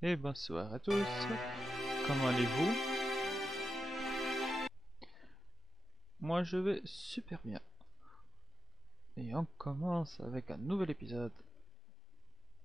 Et bonsoir à tous, comment allez-vous? Moi je vais super bien. Et on commence avec un nouvel épisode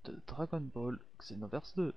de Dragon Ball Xenoverse 2.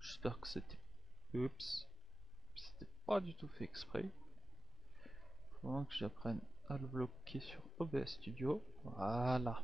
J'espère que c'était... Oups. C'était pas du tout fait exprès. Faut que j'apprenne à le bloquer sur OBS Studio. Voilà.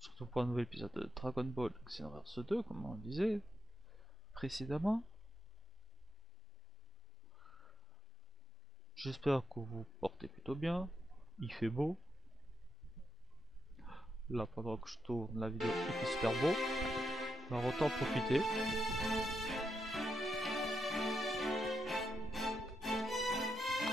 Surtout pour un nouvel épisode de Dragon Ball Xenoverse 2, comme on disait précédemment. J'espère que vous portez plutôt bien. Il fait beau. Là, pendant que je tourne la vidéo, il fait super beau. Alors autant profiter.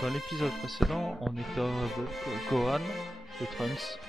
Dans l'épisode précédent, on était avec Gohan et Trunks.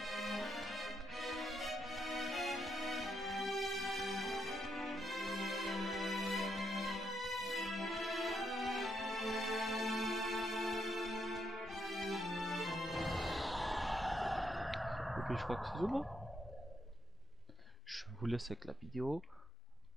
Je vous laisse avec la vidéo.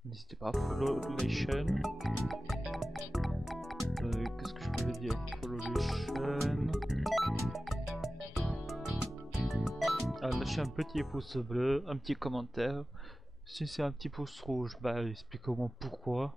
N'hésitez pas à follow les chaînes. Euh, Qu'est-ce que je pouvais dire? Follow les chaînes. Ah, lâchez un petit pouce bleu, un petit commentaire. Si c'est un petit pouce rouge, bah expliquez-moi pourquoi.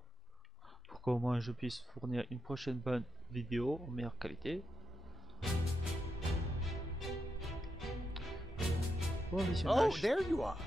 Pour qu'au moins je puisse fournir une prochaine bonne vidéo en meilleure qualité. Oh, visionnage. there you are.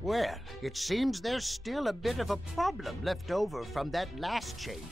Well, it seems there's still a bit of a problem left over from that last change.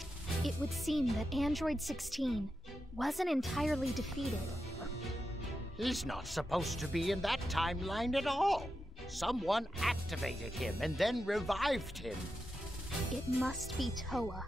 It would seem that Android 16 wasn't entirely defeated. He's not supposed to be in that timeline at all. Someone activated him and then revived him. It must be Towa.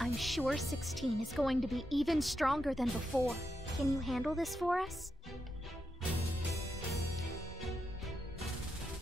I'm sure 16 is going to be even stronger than before. Can you handle this for us?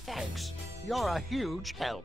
Thanks. You're a huge help.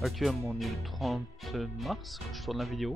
Actuellement on est le 30 mars quand je tourne la vidéo.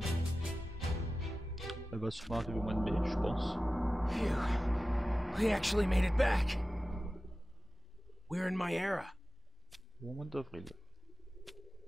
Elle va sûrement arriver au mois de mai, je pense. Phew. We actually made it back. We're in my era. Ou au mois d'avril.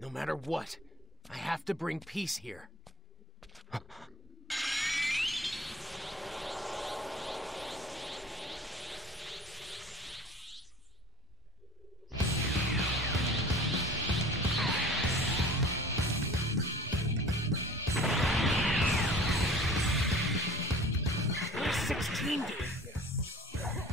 No matter what, I have to bring peace here.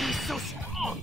He's so strong.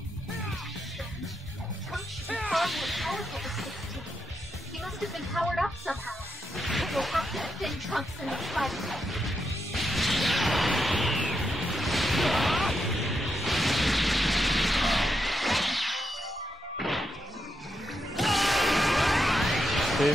He must have been powered up somehow. We'll have to defend Trunks in this fight.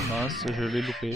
Mince, je l'ai loupé.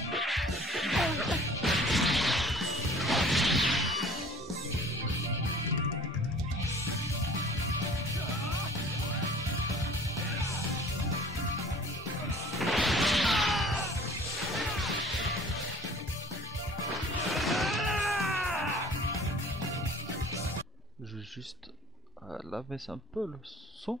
Juste euh, laver un peu le son.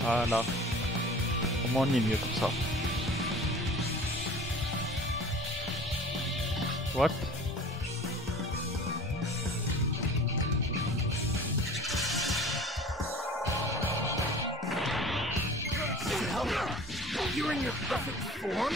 Voilà. Au moins on est mieux comme ça. What? You're in your perfect form?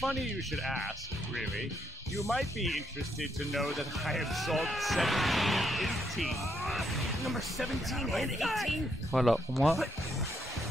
Funny you should ask, really. You might be interested to know that I absorbed 17 and 18. Number 17 and 18? Voilà, au moins. But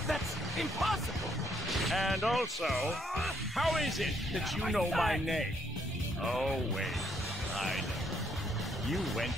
that's impossible. And also, how is it that you know my name? Oh, wait. I know. You went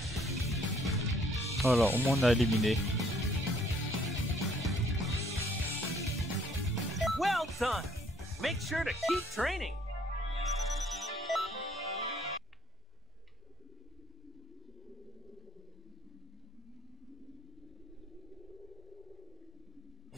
Voilà, au moins on a éliminé. Well done. Make sure to keep training.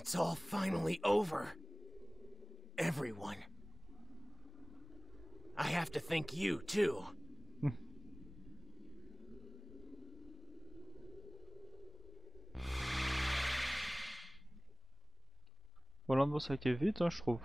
It's all finally over. Everyone. I have to thank you, too. Voilà, bon, ça a été vite, hein, je trouve.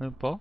Même pas.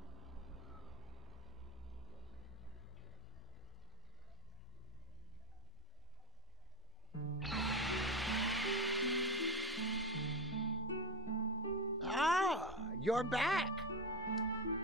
You're back.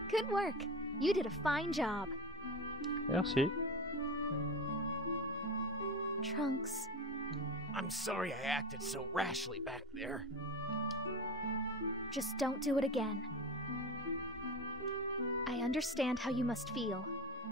Good work. You did a fine job. Merci. Trunks, I'm sorry I acted so rashly back there. just don't do it again. I understand how you must feel,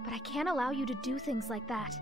but I can't allow you to do things like that.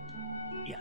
Yeah.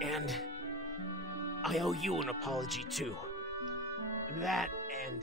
And I owe you an apology too. That and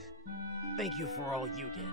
thank you for all you did.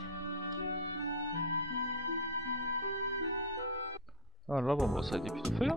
Ah là, bon, bah, ça a été plutôt fait. hein.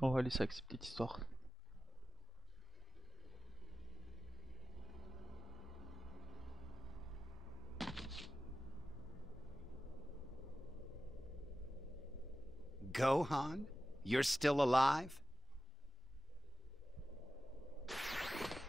On va laisser avec cette petite histoire. Gohan? You're still alive?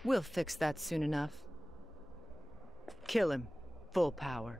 We'll fix that soon enough. Kill him. Full power.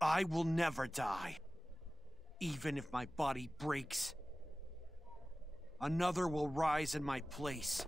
I will never die. Even if my body breaks. Another will rise in my place.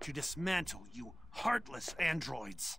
To dismantle you heartless androids.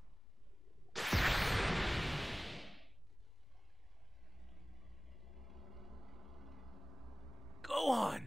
Go on.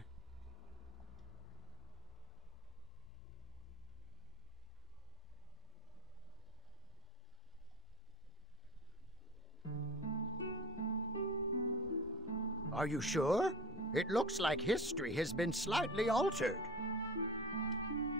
Are you sure? It looks like history has been slightly altered.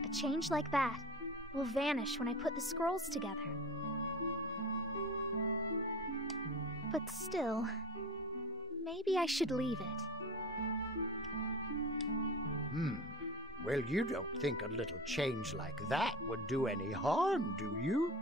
A change like that will vanish when I put the scrolls together. But still, maybe I should leave it. Hmm. Well, you don't think a little change like that would do any harm, do you?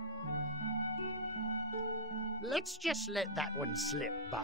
Let's just let that one slip by.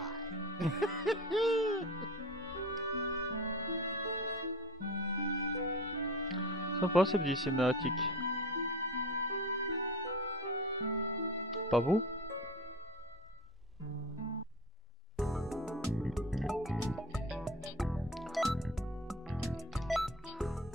Sympa ces petites cinématiques. Pas vous?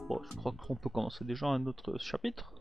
Bon, je crois qu'on peut commencer déjà un autre chapitre.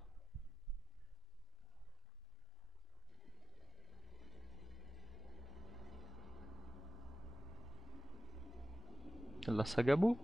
La saga Boo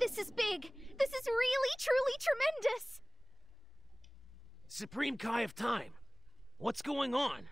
This is big! This is really, truly tremendous! Supreme Kai of Time. What's going on?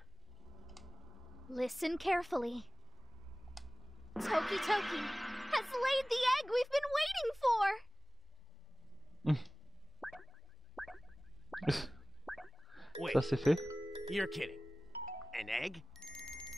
Listen carefully. Toki Toki has laid the egg we've been waiting for! Wait, Ça c'est fait. you're kidding. An egg?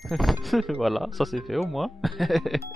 voilà, ça c'est fait au moins.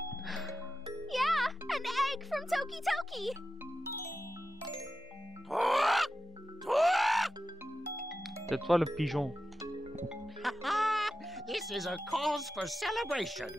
Yeah, an egg from Toki Toki! Peut-être toi le pigeon. this is a cause for celebration.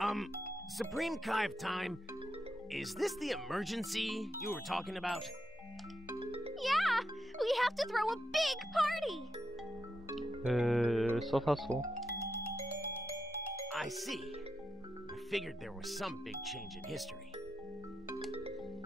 Um, Supreme Kai of Time, is this the emergency you were talking about? Yeah, we have to throw a big party! Euh, sans façon. I see. I figured there was some big change in history.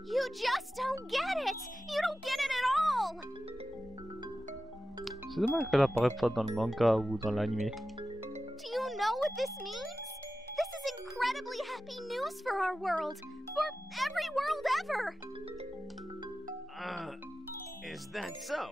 You just don't get it! You don't get it at all! C'est dommage qu'elle apparaît pas dans le manga ou dans l'anime. Do you know what this means? This is incredibly happy news for our world! For every world ever! Uh, is that so?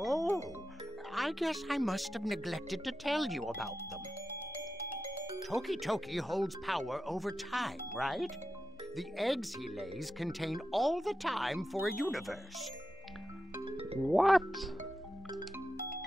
Oh, I guess I must have neglected to tell you about them. Toki Toki holds power over time, right? The eggs he lays contain all the time for a universe. What?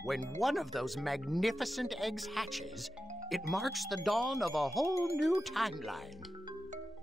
When one of those magnificent eggs hatches, it marks the dawn of a whole new timeline.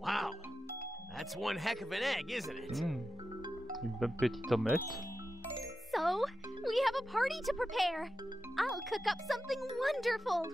Wow. That's one heck of an egg, isn't it? Hmm. Une bonne petite omelette. So, we have a party to prepare. I'll cook up something wonderful.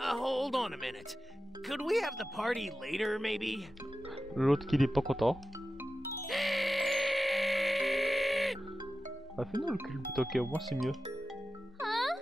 Uh, hold on a minute. Could we have the party later, maybe? L'autre qui n'est pas content. Ah, fais-nous le culbute, ok, au moins c'est mieux. Huh?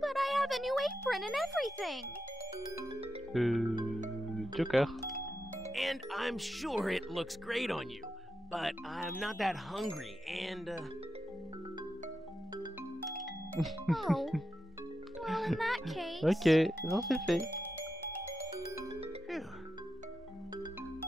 But I have a new apron and everything. Euh. Joker. And I'm sure it looks great on you, but I'm not that hungry, and uh, Oh. well, in that case. Ok, non, c'est fait.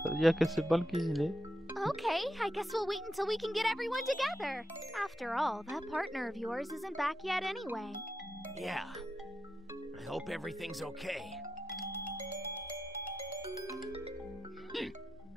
Ça veut dire que c'est pas le cuisiner. Okay, I guess we'll wait until we can get everyone together. After all, that partner of yours isn't back yet anyway. yeah. I hope everything's okay. Hmm.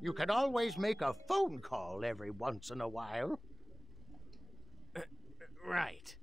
You can always make a phone call every once in a while. Uh, right.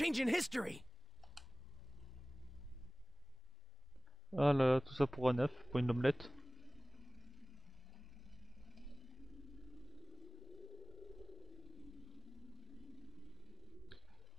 In history! Ah là là, tout ça pour un œuf, pour une omelette.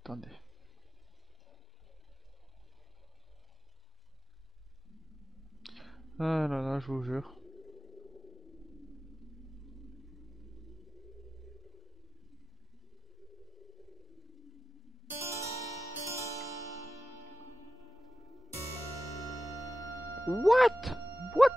Attendez. Ah là là, je vous jure.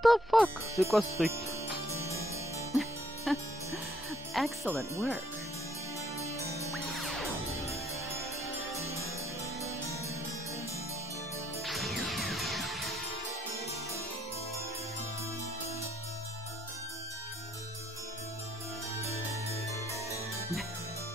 The fuck? Excellent work.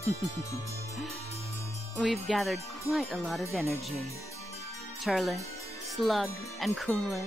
We've gathered quite a lot of energy. Turles, Slug, and Cooler,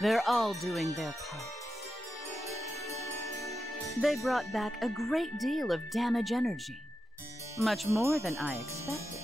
they're all doing their parts. They brought back a great deal of damage energy. Much more than I expected.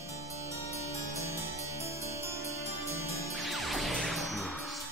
Yes.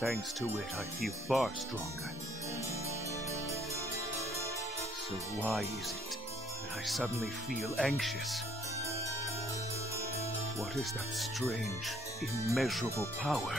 Thanks to it, I feel far stronger. So why is it that I suddenly feel anxious? What is that strange, immeasurable power?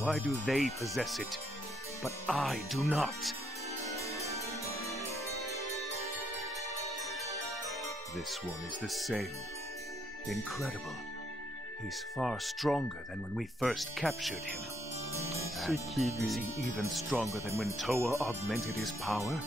Why do they possess it, but I do not? This one is the same. Incredible. He's far stronger than when we first captured him. Qui Is he even stronger than when Towa augmented his power?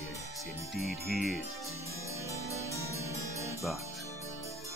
Yes, indeed he is. But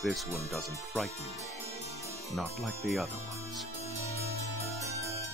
this one doesn't frighten me. Not like the other ones.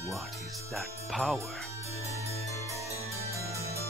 What is that power?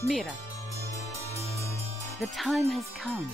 Mira. The time has come.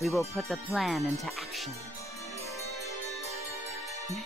We will put the plan into action.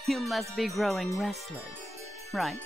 You must be growing restless, right?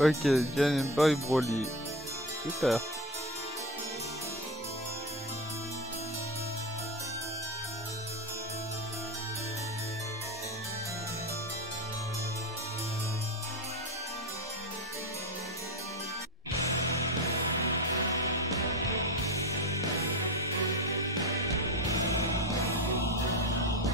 Ok, Jen Boy Broly. Super.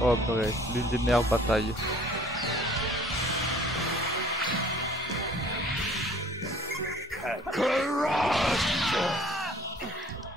Oh purée, l'une des meilleures batailles.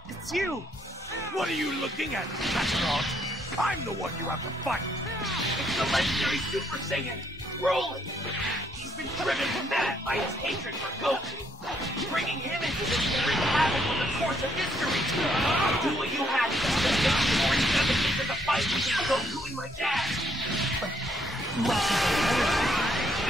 It's you! What are you looking at, Kakarot? I'm the one you have to fight! It's the legendary Super Saiyan, Broly! He's been driven mad by his hatred for Goku! Bringing him into this wreak havoc on the course of history. Do what you had to do before he doesn't get to the fight with Goku and my dad. But...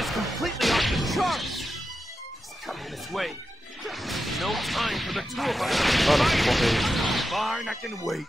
Is completely off the charts! He's coming this way. No time for the two of us. Oh la forêt. Fine, I can wait.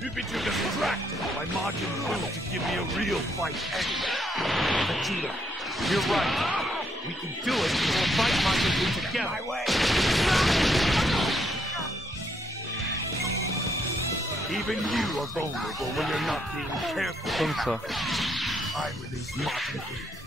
You'd be too distracted by Majin Buu to give me a real fight anyway. Vegeta, you're right. We can do it if we'll fight Majin Buu together. My way. Even you are vulnerable when you're not being careful. Comme ça. I release Buu,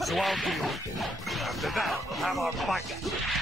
so I'll deal with him. After that, we'll have our fight.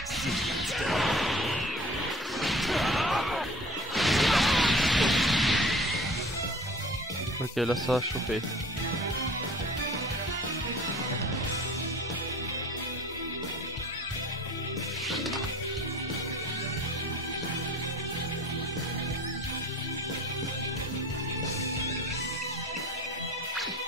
See you. Ok, là ça va chauffer.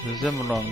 Deuxième langue.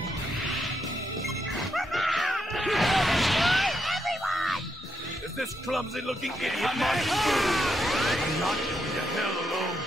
Is this clumsy-looking idiot Majin Buu? I'm not going to hell alone.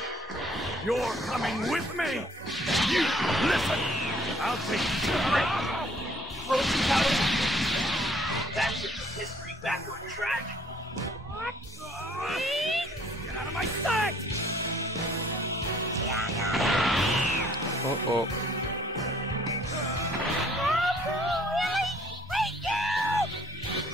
You're coming with me. You listen. I'll take you. Frozen power. That should history back on track. Get out of my sight! Oh oh.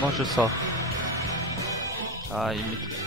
Mange ça. Ah, il met.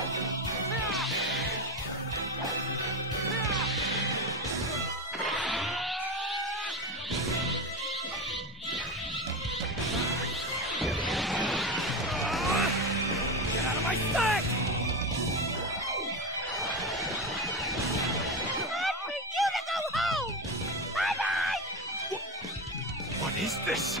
Is this?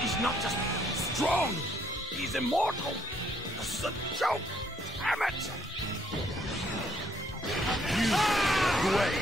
He's not just strong, he's immortal. This is a joke. Damn it! You, Wei,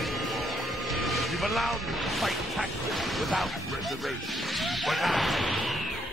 you've allowed me to fight Kakarot without reservation. But I,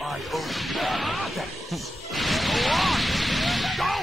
I owe you thanks. Go on! Go!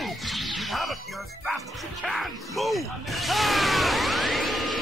Get out of here as fast as you can! Move! Well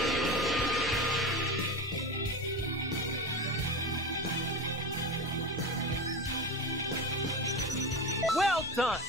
done!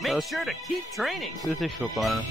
Make That's- sure to keep training. This is quand même.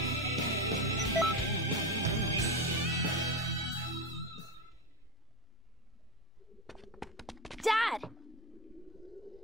Dad!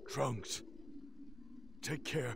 Trunks, take care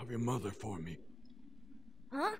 of your mother for me. Huh?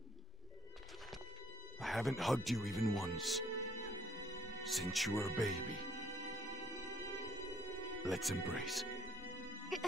I haven't hugged you even once since you were a baby. Let's embrace.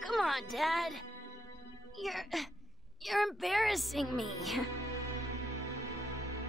Come on, Dad. You're. You're embarrassing me.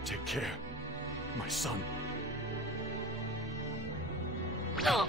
Take care, my son. Oh.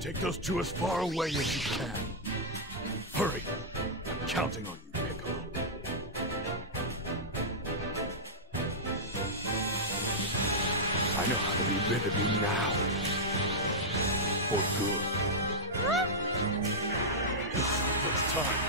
Take those two as far away as you can. Hurry. I'm counting on you, rid of you now. For good. This is the first time.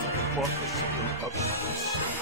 Since I fought for something of my soul.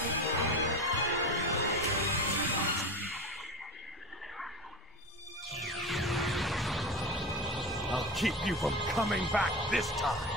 I'll keep you from coming back this time.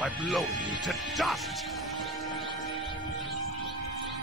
By blowing you to dust.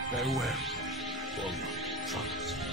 Farewell, warrior Trunks.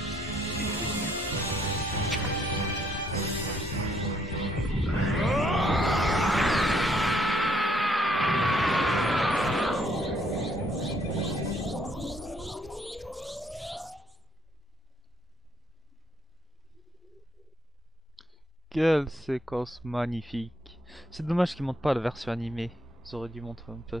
Quelle séquence magnifique. C'est dommage qu'ils montrent pas la version animée. Ils auraient dû montrer un peu.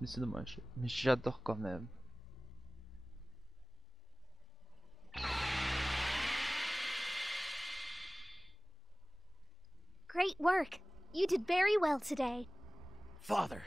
Mais c'est dommage. Mais j'adore quand même. Great work. You did very well today. Father,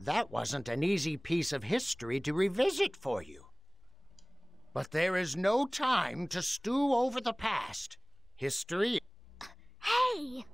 That wasn't an easy piece of history to revisit for you. But there is no time to stew over the past. History. Hey!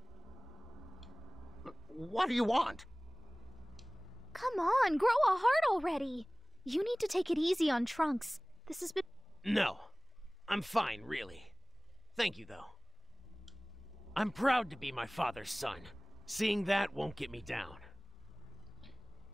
What do you want? Come on, grow a heart already. You need to take it easy on Trunks. This has been. no. I'm fine, really. Thank you, though. I'm proud to be my father's son. Seeing that won't get me down.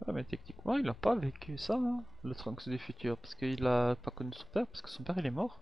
Ouais, mais techniquement, il a pas vécu ça, hein, le Trunks du futur, parce qu'il a pas connu son père, parce que son père il est mort.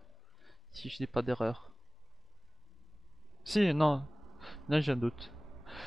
Si je dis pas d'erreur. Si, non, là j'ai un doute.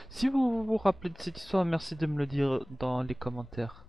Si vous vous rappelez de cette histoire, merci de me le dire dans les commentaires.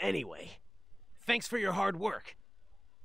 Anyway, thanks for your hard work.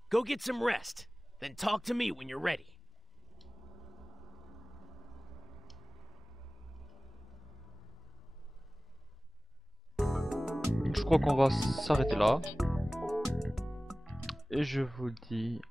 Go get some rest, then talk to me when you're ready. Je crois qu'on va s'arrêter là. Et je vous dis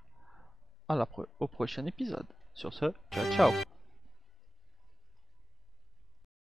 à la pro- au prochain épisode. Sur ce, ciao ciao